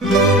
Yeah.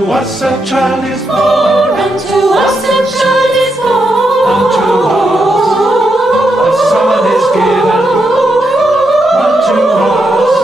Unto us a child is born. unto us a child is born, Unto us a son is given. Unto us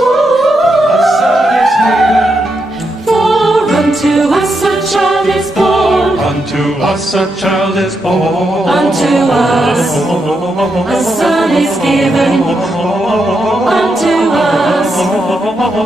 a son is given. For unto us a child is born, Unto us a child is born. unto us a son is given, unto us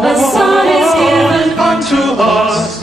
a son is given, Unto us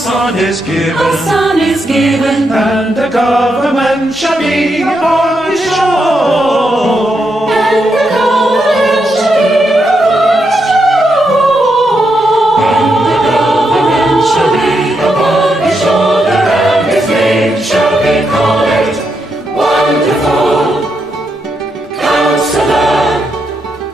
son is a given. son is given, And the government shall be upon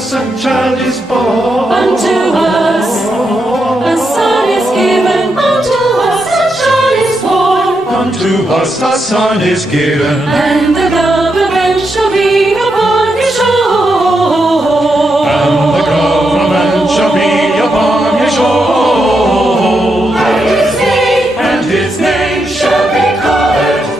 us a child is born. Unto us a son is given. Unto us a child is born. Unto us a son is given. And the government shall be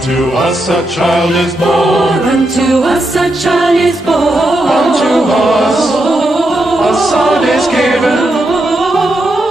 Unto us a child is born. Unto us a child is born. Unto us a son is given.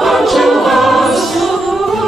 Unto us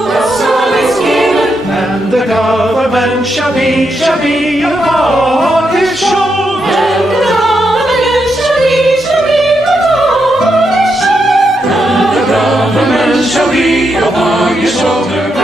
a son is given. And the government shall be, shall be upon his shoulders. And the government shall be, shall be upon his shoulder. And The government shall be upon his shoulder.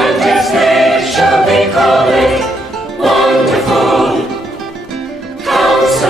The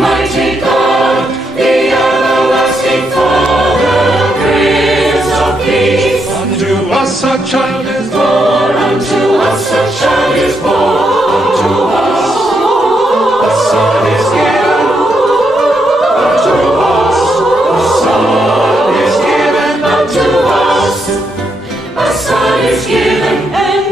Mighty God, the Everlasting Father, Prince of Peace. Unto us a child is